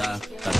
ta ta